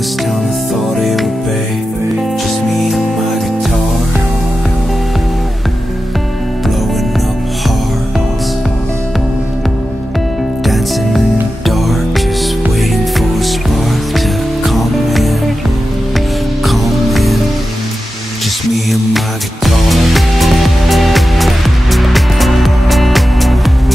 this time.